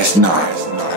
last night.